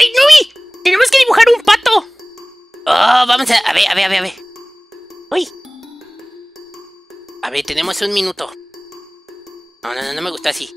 ¡Ay, Nubi! Tenemos que dibujar un pato. Oh, vamos a... A ver, a ver, a ver, a ver. Uy. A ver, tenemos un minuto. No, no, no, no me gusta así.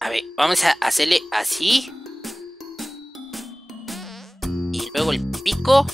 A ver, vamos a hacerle así. Y luego el pico.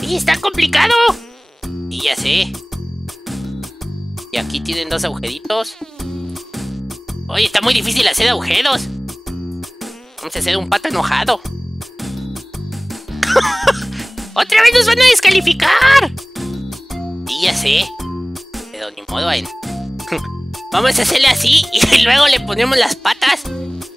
¡Y está complicado! Y ya sé. Y aquí tienen dos agujeritos. Oye, está muy difícil hacer agujeros. Vamos a hacer un pato enojado. ¡Otra vez nos van a descalificar! Y ya sé. Pero ni modo, en. Vamos a hacerle así y luego le ponemos las patas.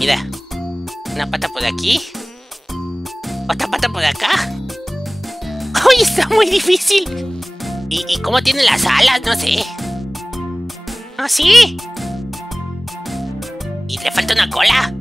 Mira. Una pata por aquí. Otra pata por acá. ¡Ay, está muy difícil! ¿Y, y cómo tiene las alas? No sé. ¿Ah, sí? Y le falta una cola.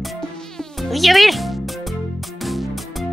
Oye, a ver.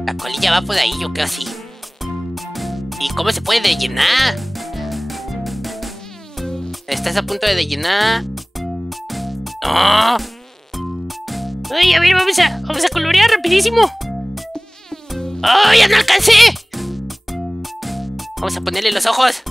La colilla va por ahí, yo creo así. ¿Y cómo se puede rellenar? Estás a punto de rellenar. ¡No! Ay, a ver, vamos a, vamos a colorear rapidísimo. ¡Oh, ya no alcancé! Vamos a ponerle los ojos.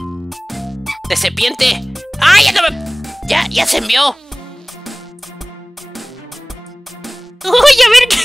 De serpiente. ¡Ay, ya no me... Ya, ya se envió. ¡Uy, a ver qué!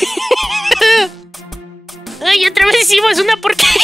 ¡Ay, otra vez hicimos una porquería!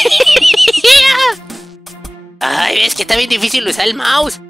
¡Ay, es que está bien difícil usar el mouse!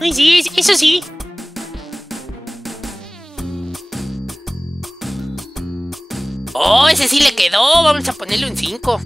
¡Ay, sí, eso sí! ¡Oh, ese sí le quedó! Vamos a ponerle un 5.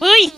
¡Uy!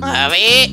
A ver...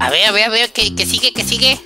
A ver, a ver, a ver, que, que sigue, que sigue.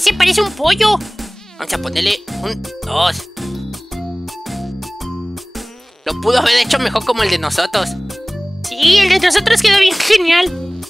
Ese parece un pollo. Vamos a ponerle un 2. Lo pudo haber hecho mejor como el de nosotros. Sí, el de nosotros quedó bien genial.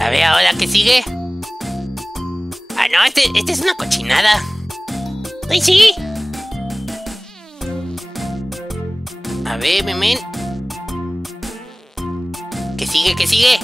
A ver, ahora que sigue. Ah, no, este, este es una cochinada. ¡Ay, sí! A ver, memen. Que sigue, que sigue.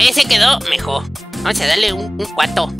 Ese quedó mejor. Vamos a darle un, un cuarto.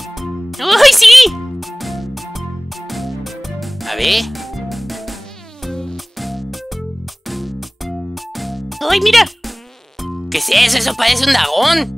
¡Ay, sí! A ver. ¡Ay, mira! ¿Qué es eso? Eso parece un dragón.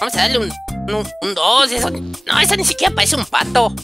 Vamos a darle un, un, un dos. Eso, no, eso ni siquiera parece un pato.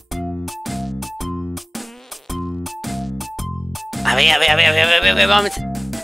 A ver, a ver, a ver, a ver, a ver, a ver, vamos.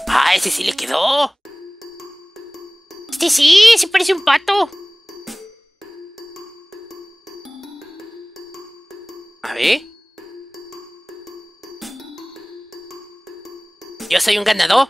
Ah, ese sí le quedó. Este sí, sí parece un pato. Ver. Yo soy un ganador.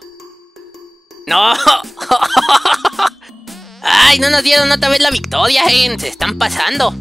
No. Ay, no nos dieron otra vez la victoria, gente. Se están pasando.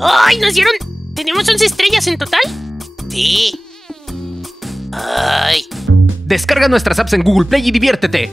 Ay, nos dieron... ¿Tenemos 11 estrellas en total? Sí. Ay. Descarga nuestras apps en Google Play y diviértete.